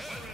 Everybody.